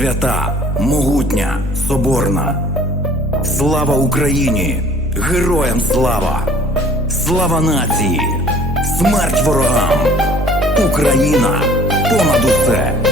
свята, могутня, соборна. Слава Україні! Героям слава! Слава нації! Смерть ворогам! Україна понад усе!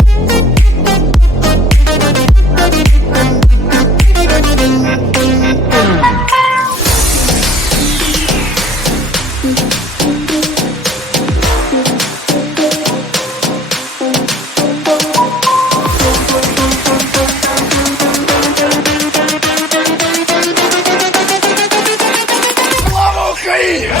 Hey!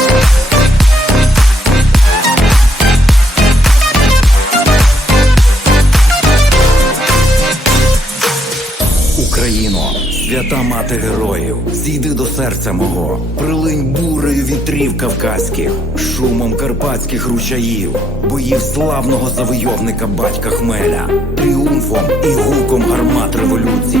Україно, свята мати героїв, зійди до серця мого, прилинь бурею вітрів кавказьких, шумом карпатських ручаїв, боїв славного завойовника батька Хмеля, тріумфом і гуком гармат революцій,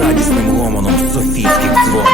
радісним гомоном софійських дзвонів.